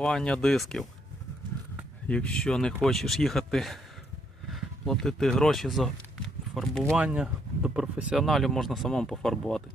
Фарбування дисків. Якщо не хочеш їхати платити гроші за фарбування, до професіоналів можна самому пофарбувати.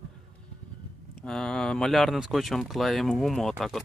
Е, Малярним скотчем клеїмо гуму, отак от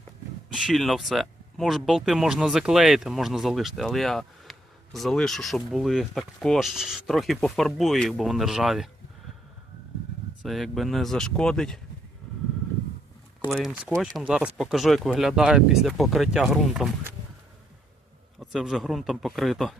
щільно все. Може, болти можна заклеїти, можна залишити, але я залишу, щоб були також трохи пофарбую їх, бо вони ржаві. Це якби не зашкодить. Клеїмо скотчем. Зараз покажу, як виглядає після покриття ґрунтом. Оце вже ґрунтом покрито.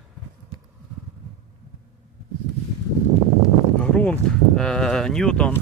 Ґрунт е, Ньютон.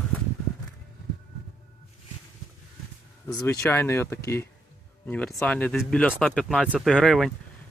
Звичайний отакий універсальний, десь біля 115 гривень.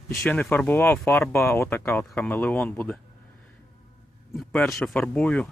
І ще не фарбував, фарба отака от хамелеон буде. Перше фарбую.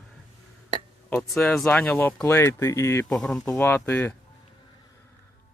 Оце зайняло обклеїти і погрунтувати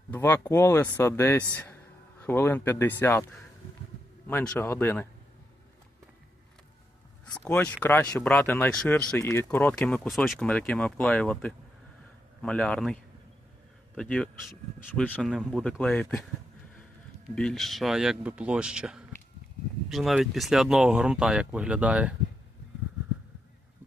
два колеса десь хвилин 50, менше години. Скотч краще брати найширший і короткими кусочками такими обклеювати малярний. Тоді швидше ним буде клеїти більша якби площа. Вже навіть після одного ґрунта як виглядає.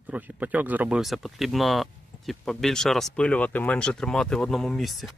Трохи потік зробився, потрібно типу, більше розпилювати, менше тримати в одному місці.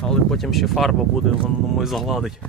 Але потім ще фарба буде, воно думаю, загладить.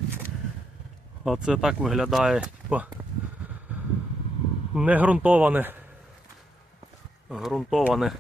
Оце так виглядає, типу, не ґрунтоване. Грунтоване.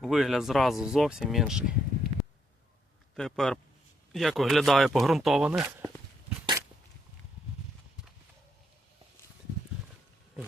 Вигляд зразу зовсім інший. Тепер як виглядає погрунтоване.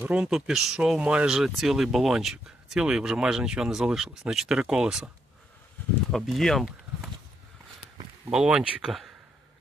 Грунту пішов майже цілий балончик. Цілий вже майже нічого не залишилось. На 4 колеса. Об'єм балончика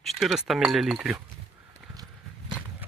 400 мл.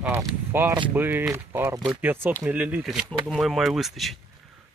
А фарби, фарби 500 мл. Ну, думаю, має вистачить.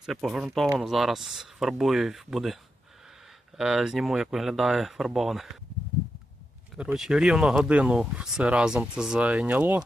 Це погрунтовано. Зараз фарбую буде. Е, зніму, як виглядає фарбоване. Коротше, рівно годину все разом це зайняло.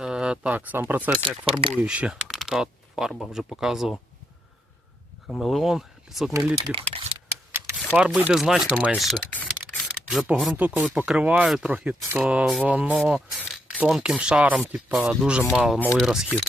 Е, так, сам процес як фарбую ще. Така от фарба вже показував. Хамелеон 500 мл. Фарби йде значно менше. Вже по ґрунту, коли покриваю трохи, то воно тонким шаром, типа, дуже мало, малий розхід.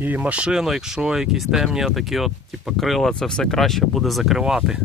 І машину, якщо якісь темні такі от, типа, крила, це все краще буде закривати.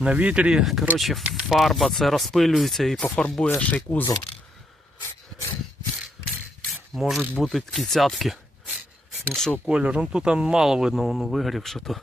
На вітрі, коротше, фарба це розпилюється і пофарбує ще й кузов. Можуть бути такі цятки іншого кольору. Ну тут там мало видно, воно вигрівше то.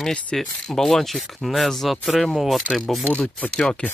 Місці балончик не затримувати, бо будуть потьоки.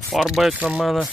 Фарба, як на мене,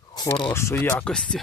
хорошої якості.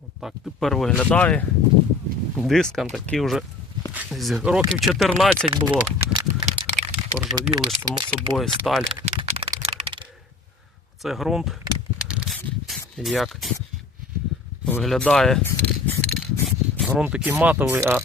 Отак тепер виглядає. Дискам такі вже років 14 було. Поржавіли само собою сталь. Це ґрунт. Як виглядає. Ґрунт такий матовий, а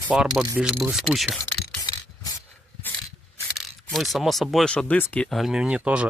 фарба більш блискуча. Ну і само собою, що диски гальмівні теж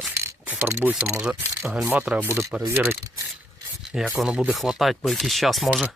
пофарбуються. Може гальма треба буде перевірити, як воно буде хватати по якийсь час може.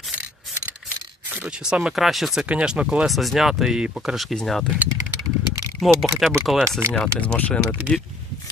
Коротше, саме краще це, звісно, колеса зняти і покришки зняти. Ну або хоча б колеса зняти з машини. Тоді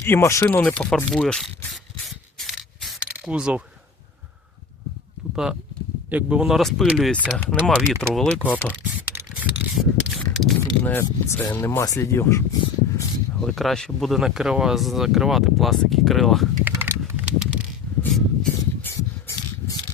і машину не пофарбуєш. Кузов. Тут якби воно розпилюється, нема вітру великого, то не, це, нема слідів. Але краще буде накрива, закривати пластики крила.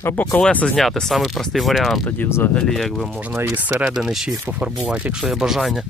Або колеса зняти, самий простий варіант тоді взагалі, якби можна і зсередини ще їх пофарбувати, якщо є бажання.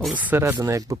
Але зсередини якби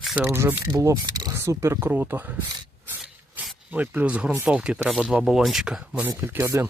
це вже було б супер круто. Ну і плюс ґрунтовки треба два балончика, в мене тільки один.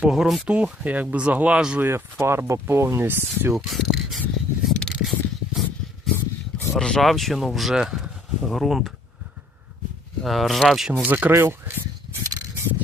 По ґрунту якби заглажує фарба повністю ржавчину вже ґрунт е, ржавчину закрив.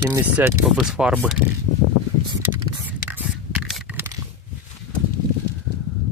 Ті місця типу, без фарби.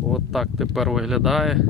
От так тепер виглядає.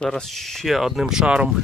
Зараз ще одним шаром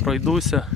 пройдуся.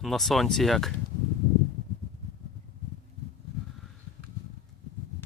На сонці як.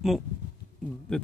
Ну,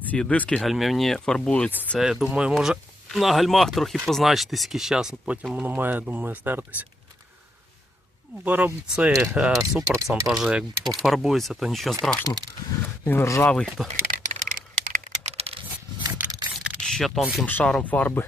ці диски гальмівні фарбуються. Це, я думаю, може на гальмах трохи позначитись якийсь час, потім воно має, думаю, стертися. Бо це е, супер сам теж як пофарбується, то нічого страшного. Він ржавий, то ще тонким шаром фарби.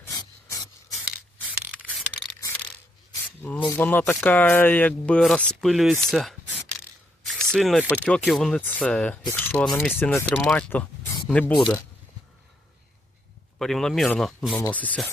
Ну, вона така, якби розпилюється сильно і потьоки вони це. Якщо на місці не тримати, то не буде. Порівномірно наноситься.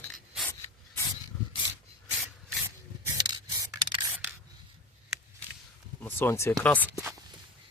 На сонці якраз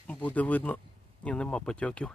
буде видно і нема потьоків.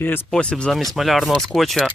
Ще є спосіб замість малярного скотча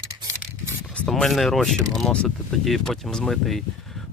просто мильний розчин наносити, тоді потім змити і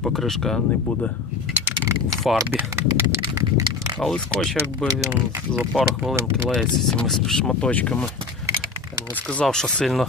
покришка не буде у фарбі. Але скотч якби він за пару хвилин клеїться цими шматочками. Я не сказав, що сильно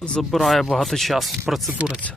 забирає багато часу процедура ця.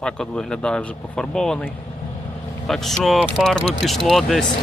Так от виглядає вже пофарбований. Так що фарби пішло десь.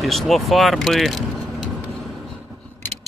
Пішло фарби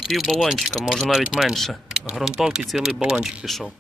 пів балончика, може навіть менше. Грунтовки цілий балончик пішов.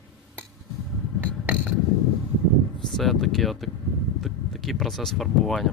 Все таки, от, так- такий процес фарбування.